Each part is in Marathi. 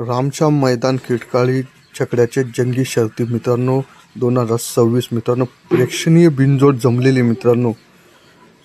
रामश्याम मैदान किटकाळी छकड्याचे जंगी शर्ती मित्रांनो दोन हजार सव्वीस मित्रांनो प्रेक्षणीय बिनजोड जमलेली मित्रांनो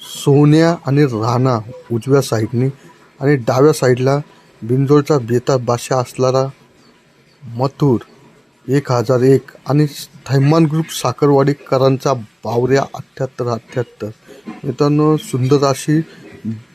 सोन्या आणि राणा उजव्या साईडनी आणि डाव्या साईडला बिनजोडचा बेता बादशाह असणारा मथुर एक हजार एक आणि थैमान ग्रुप साखरवाडीकरांचा बावऱ्या अठ्ठ्याहत्तर अठ्ठ्याहत्तर मित्रांनो सुंदर अशी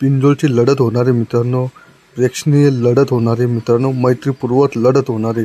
बिनजोडची लढत होणारे मित्रांनो प्रेक्षणीय लढत होणारे मित्रांनो मैत्रीपूर्वक लढत होणारे.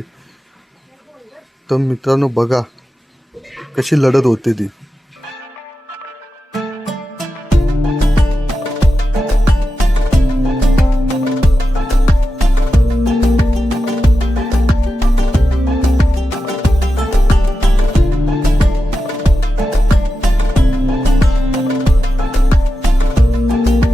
तर मित्रांनो बघा कशी लढत होते ती.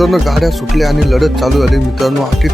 मित्रांनो गाड्या सुटल्या आणि लढत चालू झाली. मित्रांनो आठी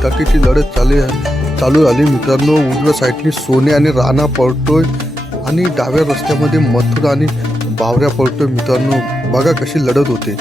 लढत चालू चालू झाली. मित्रांनो उजव्या साईडनी सोने आणि राणा पळतोय आणि डाव्या रस्त्यामध्ये मथुर आणि बावऱ्या पळतोय. मित्रांनो बघा कशी लढत होते.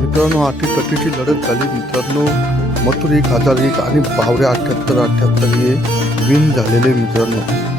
मित्रांनो आठी तटीची लढत झाली. मित्रांनो मथुर एक हजार एक आणि बावऱ्या अठ्ठ्याहत्तर अठ्ठ्याहत्तर हे विन झालेले मित्रांनो.